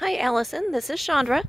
Hi Allison, this is Chandra.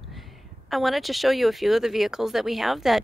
I wanted to show you a few of the vehicles that we have that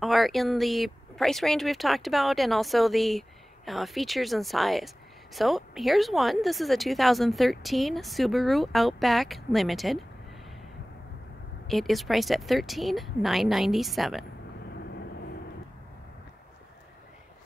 are in the price range we've talked about and also the uh, features and size. So here's one. This is a 2013 Subaru Outback Limited. It is priced at 13,997.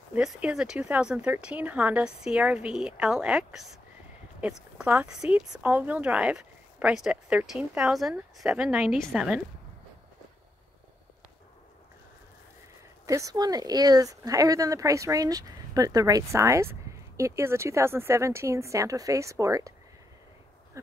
This is a 2013 Honda CRV LX. It's cloth seats, all-wheel drive, priced at $13,797. This one is higher than the price range, but the right size. It is a 2017 Santa Fe Sport,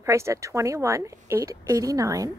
priced at $21,889.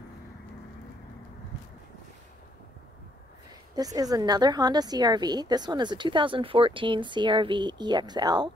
This is another Honda CRV. This one is a 2014 CRV EXL,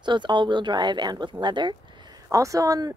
so it's all-wheel drive and with leather. Also on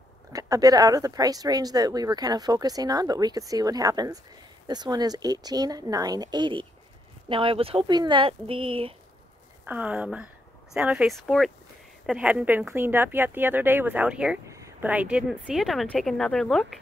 a bit out of the price range that we were kind of focusing on, but we could see what happens. This one is 18980. Now I was hoping that the um, Santa Fe Sport that hadn't been cleaned up yet the other day was out here, but I didn't see it. I'm going to take another look,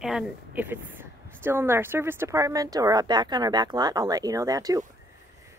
and if it's still in our service department or back on our back lot, I'll let you know that too.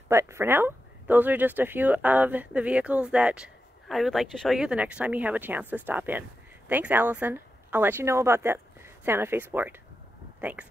But for now, those are just a few of the vehicles that I would like to show you the next time you have a chance to stop in. Thanks, Allison. I'll let you know about that Santa Fe Sport. Thanks.